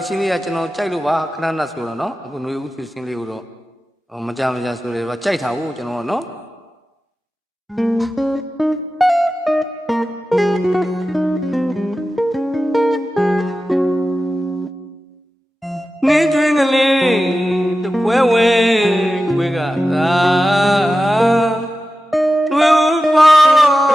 ဒီရှင်လေးကကျွန်တော်ကြိုက်လို့ပါခဏခဏဆိုတော့နော်အခုຫນွေဦးသူရှင်လေးကိုတော့မကြမကြဆိုတယ်ပါကြိုက်တာကိုကျွန်တော်ကနော်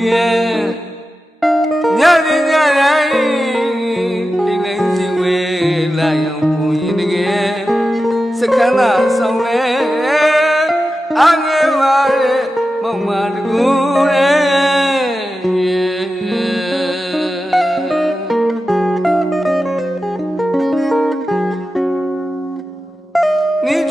yeah.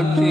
out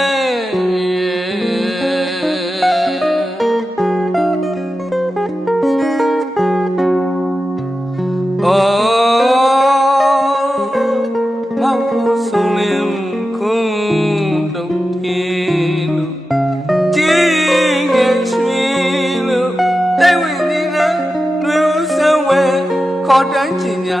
ခေါ်တန်းချင်ညာ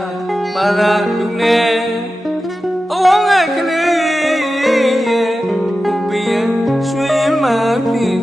မာသာလူနဲ့အဝေါငယ်ကလေးရဲ့ဘူပီယံရွှေရင်မှဖြင့်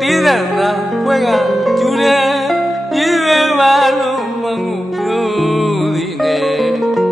တေးတန်သာခွဲကကျူတယ်ပြေးရပါလို့မငုမျိုးသည်နဲ့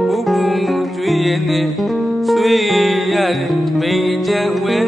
ဘူပူကျွေးရနေဆွေးရတဲ့မိန်ကျဲဝဲ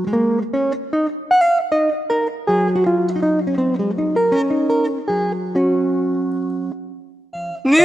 ငင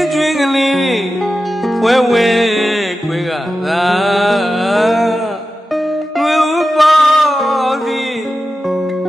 ်းကျွင်းကလေးဖွဲဝဲခွေးကသာငွေဥပေါ်သည်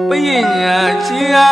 ပယညာချီဟာ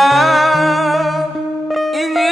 အင်း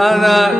Ramana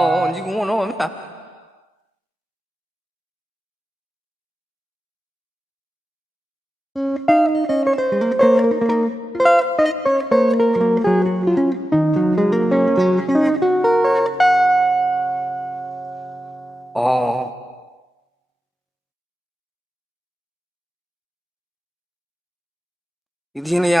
ဒီချင်းလေးက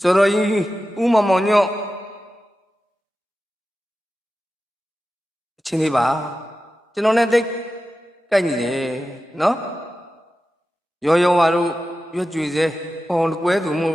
ဆိုတော့ကြီးဥမမောင်ညော့အချင်းလေးပါကျွန်တော်နဲ့တိတ်ကိုက်နေတယ်နော်ရောရောပါတို့ရွက်ကြွေစေဟောကွဲသူမှု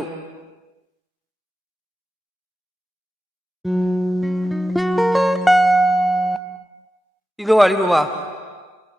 ဒီလိုပါဒီလိုပါ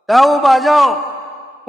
ဒါဟိုပါကြောင့်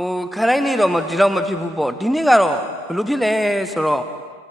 ဟိုခံလိုက်နေတော့မဒီတော့မဖြစ်ဘူးပေါ့ဒီနေ့ကတော့ဘယ်လိုဖြစ်လဲဆိုတော့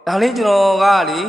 ဒါလေးကျွန်တော်ကလေ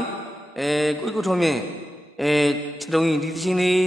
အဲကိုယ့်ကိုယ်ထုံးမြင့်အဲချက်တုံးကြီးဒီသချင်းလေး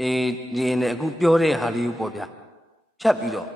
အဲဒီနဲ့အခုပြောတဲ့ဟာလေးကိုပေါ့ဗျာဖြတ်ပြီးတော့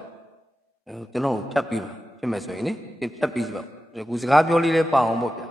ဟိုကျွန်တော်ဖြတ်ပြီးတော့ဖြစ်မယ်ဆိုရင်လေဖြတ်ပြီးစီပေါ့အခုစကားပြောလေးလဲပါအောင်ပေါ့ဗျာ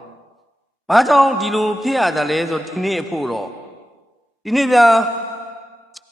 ဘာကြောင့်ဒီလိုဖြစ်ရတာလဲဆိုဒီနေ့အဖို့တော့ဒီနေ့ဗျာ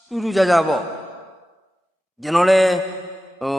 တူတူကြကြပေါ့ကျွန်တော်လည်း ဟို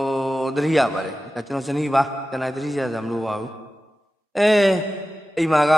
သတိရပါတယ်ဒါကျွန်တော်ဇနီးပါကျွန်တော်သတိရစရာမလိုပါဘူးအဲအိမ်မှာက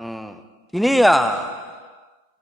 อืมဒီနေ့က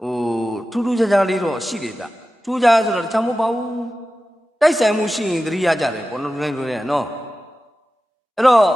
ဟိုထူးထူးခြားခြားလေးတော့ရှိတယ်ဗျထူးခြားဆိုတော့တခြားမဟုတ်ပါဘူးတိုက်ဆိုင်မှုရှိရင်သတိရကြတယ်ဘောလုံးလိုင်းလိုင်းရနော်အဲ့တော့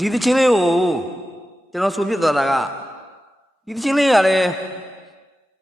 ဒီသချင်းလေးကိုကျွန်တော်ဆိုပြသွားတာကဒီသချင်းလေးကလည်း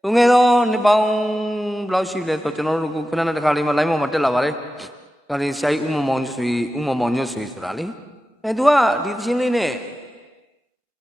လူငယ်တော့နှစ်ပေါင်းဘယ်လောက်ရှိလဲဆိုတော့ကျွန်တော်တို့ကခဏနဲ့တစ်ခါလေးမှ line ပေါ်မှာတက်လာပါတယ်။ဒါလေးဆရာကြီးဦးမောင်မောင်ဆွေဦးမောင်မောင်ညွတ်ဆွေဆိုတာလေ။အဲ तू ကဒီသချင်းလေးနဲ့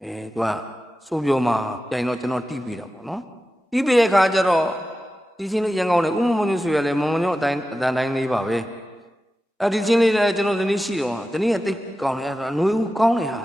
အဲ तू ကစိုးပြောမှာပြိုင်တော့ကျွန်တော်တီးပြီးတာပေါ့နော်။တီးပြီးတဲ့အခါကျတော့ဒီချင်းလေးရန်ကောင်းတယ်ဦးမောင်မောင်ညွတ်ဆွေကလည်းမောင်မောင်ညွတ်အတိုင်းအတန်တိုင်းလေးပါပဲ။အဲဒီချင်းလေးလည်းကျွန်တော်ဇနီးရှိတော့ဇနီးကတိတ်ကောင်းတယ်အဲ့ဒါຫນွေဦးကောင်းတယ်ဟာ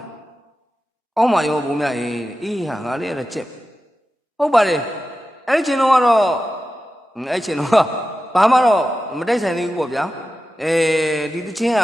။ကောင်းပါရောဘုံမြရေအေးဟာငါလေးအဲ့ဒါချက်ဟုတ်ပါတယ် အဲ့ဒီချင်းတော့ကတော့အဲ့ဒီချင်းတော့ဘာမှတော့မတိုက်ဆိုင်သေးဘူးပေါ့ဗျာအဲဒီတချင်းက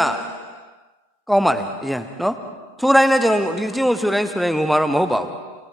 ကောင်းပါလေအရင်နော်ဆိုတိုင်းလည်းကျွန်တော်ဒီတချင်းကိုဆိုတိုင်းဆိုတိုင်းငိုမှာတော့မဟုတ်ပါဘူး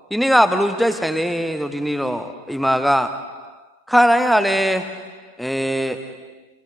ဒီနေ့ကဘလို့တိုက်ဆိုင်လဲဆိုဒီနေ့တော့အိမ်မာကခါတိုင်းကလည်းအဲ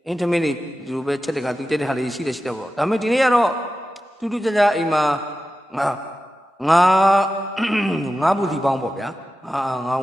အင်တာမီဒီဒီလိုပဲချက်တကသူတက်တဲ့ဟာလေးရှိတယ်ရှိတယ်ပေါ့ဒါပေမဲ့ဒီနေ့ကတော့တူတူကြကြအိမ်မာငါငါငါဘူးဒီပေါင်းပေါ့ဗျာ ငါငါ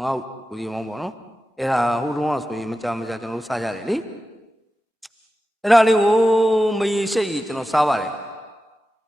ငါဘူးဒီပေါင်းပေါ့နော်အဲ့ဒါဟိုတုန်းကဆိုရင်မကြမကြကျွန်တော်တို့စားကြတယ်လေအဲ့ဒါလေးကိုမရေရှိတ်ကြီးကျွန်တော်စားပါတယ်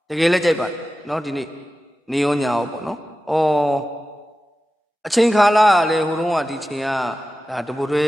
တကယ်လည်းကြိုက်ပါတယ်နော်ဒီနေ့နေရောညာရောပေါ့နော်အော်အချိန်ခါလာကလည်းဟိုတုန်းကဒီချိန်ကဒါတပူတွေ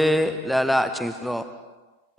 လာလာအချိန်ဆိုတော့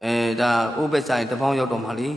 အဲဒါဥပ္ပဆိုင်တပေါင်းရောက်တော့မှလी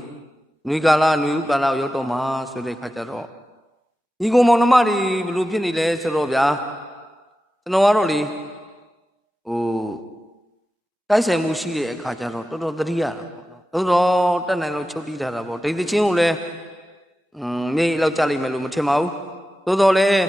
နွေကာလနွေဥကာလရောက်တော့မှဆိုတဲ့ခါကျတော့ညီကောင်မောင်နှမတွေဘယ်လိုဖြစ်နေလဲဆိုတော့ဗျာ ကျွန်တော်ကတော့လေဟိုတိုက်ဆိုင်မှုရှိတဲ့အခါကျတော့တော်တော်သတိရတာပေါ့နော်သို့တော့တက်နိုင်လို့ချုပ်တီးထားတာပေါ့ဒိတ်သချင်းကိုလည်းอืมမြေလောက်ကြလိမ့်မယ်လို့မထင်ပါဘူးသို့တော်လည်း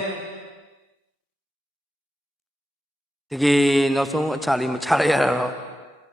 တကယ်နောက်ဆုံးအချလေးမချလိုက်ရတာတော့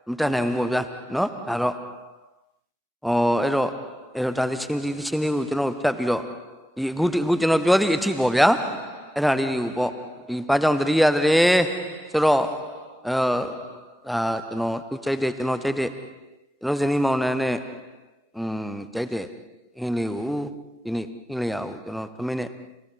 မတက်နိုင်ဘူးပေါ့ဗျာနော်ဒါတော့ဩအဲ့တော့အဲ့တော့ဒါသချင်းဒီသချင်းလေးကိုကျွန်တော်ဖြတ်ပြီးတော့ဒီအခုဒီအခုကျွန်တော်ပြောသည့်အထိပေါ့ဗျာအဲ့ဒါလေးတွေကိုပေါ့ ဒီဘာကြောင့်တတိယတဲ့ဆိုတော့အဲဒါကျွန်တော်သူကြိုက်တဲ့ကျွန်တော်ကြိုက်တဲ့ကျွန်တော်ဇနီးမောင်နှံနဲ့อืมကြိုက်တဲ့အင်းလေးကိုဒီနေ့အင်းလေးရအောင်ကျွန်တော်သမင်းနဲ့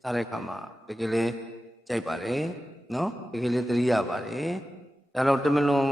စားတဲ့အခါမှာတကယ်လဲကြိုက်ပါတယ်နော်တကယ်လဲတတိယပါတယ်ဒါတော့တမလွန်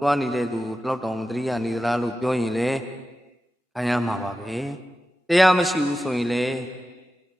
သွားနေတဲ့သူတလောက်တောင်တတိယနေသလားလို့ပြောရင်လေခံရမှာပါပဲတရားမရှိဘူးဆိုရင်လေ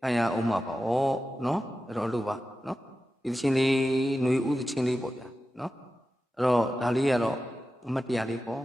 ခံရအောင်မှာပါဩနော်အဲ့တော့လို့ပါနော် ဒီသချင်းလေးຫນွေဥသချင်းလေးပေါ့ဗျာနော်အဲ့တော့ဒါလေးကတော့အမတ်တရားလေးပေါ့